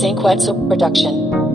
St. Quetzal production.